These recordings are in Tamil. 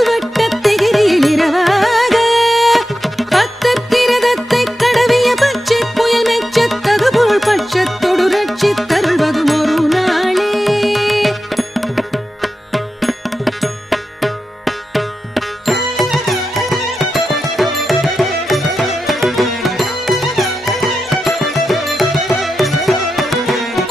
வட்டத்திகிரியில்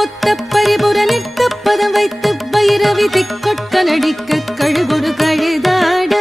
ஒத்த பரிபுர நிற்க பதம் வைத்து பைரவி திக்கொட்ட நடிக்க கழுகுடு கழுதாட.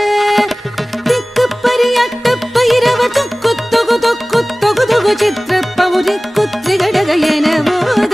திக்கு பரியாட்ட பைரவ தொக்கு தொகு தொக்கு தொகு தொகு சித்திர பவுரி குத்ரி கடக என போத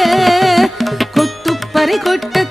குத்துப்பறை கொட்ட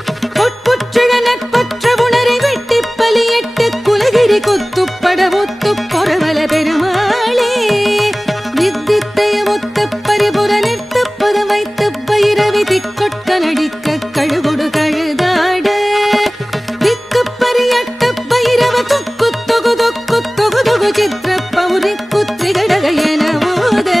ಚಿತ್ರ ಪೌರಿ ಕುತ್ರಿಗಡಗಯನ ಓದೆ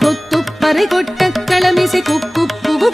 ಕೊತ್ತು ಪರೆ ಕೊಟ್ಟ ಕಳಮಿಸಿ ಕುಕ್ಕು ಕುಗು